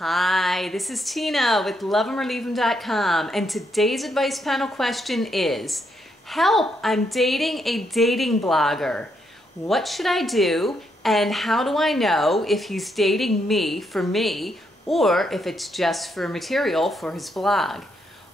Hi, this is Tina with love'em and today's advice panel question is Help, I'm dating a dating blogger. What should I do and how do I know if he's dating me for me or if it's just for material for his blog?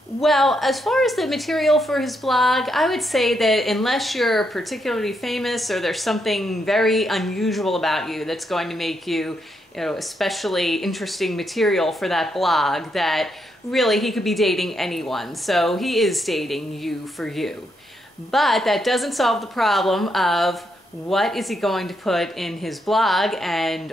Well, as far as the material for his blog, I would say that unless you're particularly famous or there's something very unusual about you that's going to make you, you know, especially interesting material for that blog, that really he could be dating anyone. So he is dating you for you. But that doesn't solve the problem of what is he going to put in his blog and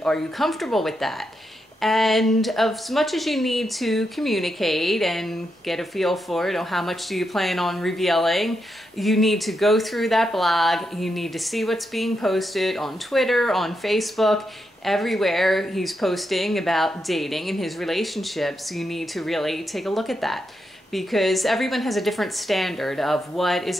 are you comfortable with that? And as much as you need to communicate and get a feel for it, or how much do you plan on revealing, you need to go through that blog. You need to see what's being posted on Twitter, on Facebook, everywhere he's posting about dating and his relationships. You need to really take a look at that because everyone has a different standard of what is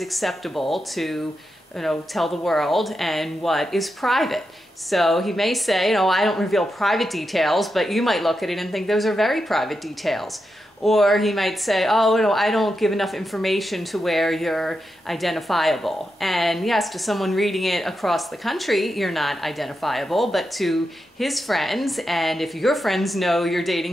acceptable to you know, tell the world and what is private. So he may say, "Oh, I don't reveal private details, but you might look at it and think those are very private details. Or he might say, oh, no, I don't give enough information to where you're identifiable. And yes, to someone reading it across the country, you're not identifiable, but to his friends, and if your friends know you're dating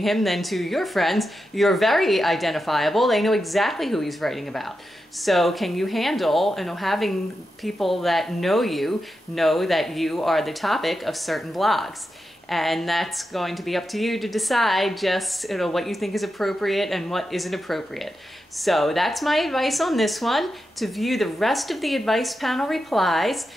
him, then to your friends, you're very identifiable. They know exactly who he's writing about. So can you handle, you know, having people that know you know that you are the topic of certain blogs? And that's going to be up to you to decide just you know what you think is appropriate and what isn't appropriate. So that's my advice on this one. To view the rest of the advice panel replies,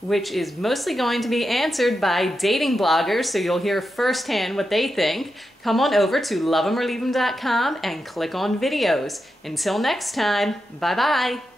which is mostly going to be answered by dating bloggers, so you'll hear firsthand what they think, come on over to luvemorleavem.com and click on videos. Until next time, bye-bye.